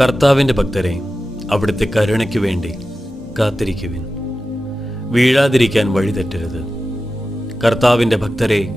കർത്താവിന്റെ ഭക്തരെ അവിടുത്തെ കരുണയ്ക്ക് വേണ്ടി കാത്തിരിക്കുവിൻ. വീഴാതിരിക്കാൻ വഴിതെറ്റരുത് കർത്താവിന്റെ ഭക്തരെ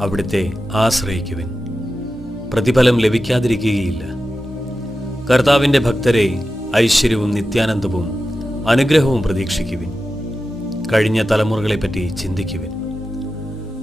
അവിടുത്തെ ആശ്രയിക്കുവിൻ. പ്രതിഫലം ലഭിക്കാതിരിക്കുകയില്ല. കർത്താവിന്റെ ഭക്തരെ ഐശ്വര്യവും നിത്യാനന്ദവും അനുഗ്രഹവും പ്രതീക്ഷിക്കുവിൻ. കഴിഞ്ഞ തലമുറകളെപ്പറ്റി ചിന്തിക്കുവിൻ.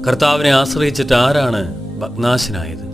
കർത്താവിനെ ആശ്രയിച്ചിട്ട് ആരാണ് ഭഗ്നാശനായത്?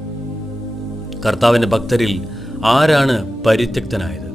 കർത്താവിന്റെ ഭക്തരിൽ ആരാണ് പരിത്യക്തനായത്?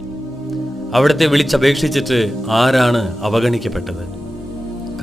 അവിടുത്തെ വിളിച്ചപേക്ഷിച്ചിട്ട് ആരാണ് അവഗണിക്കപ്പെട്ടത്?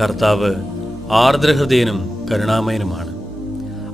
കർത്താവ് ആർദ്രഹൃദയനും കരുണാമയനുമാണ്.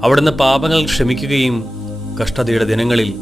അവിടുന്ന് പാപങ്ങൾ ക്ഷമിക്കുകയും കഷ്ടതയുടെ ദിനങ്ങളിൽ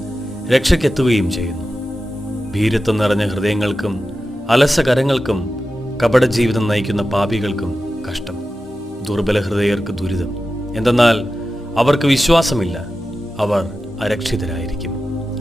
രക്ഷയ്ക്കെത്തുകയും ചെയ്യുന്നു. ഭീരത്വം നിറഞ്ഞ ഹൃദയങ്ങൾക്കും അലസകരങ്ങൾക്കും കപട ജീവിതം നയിക്കുന്ന പാപികൾക്കും കഷ്ടം. ദുർബല ഹൃദയർക്ക് ദുരിതം. എന്തെന്നാൽ അവർക്ക് വിശ്വാസമില്ല. അവർ അരക്ഷിതരായിരിക്കും.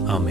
ആമേ